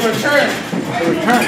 The return. The return.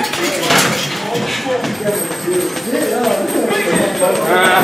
Uh,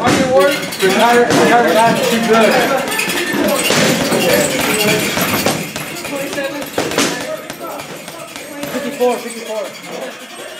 on your word, retire, retire, not too good. Fifty-four, fifty-four.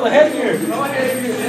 the headgear.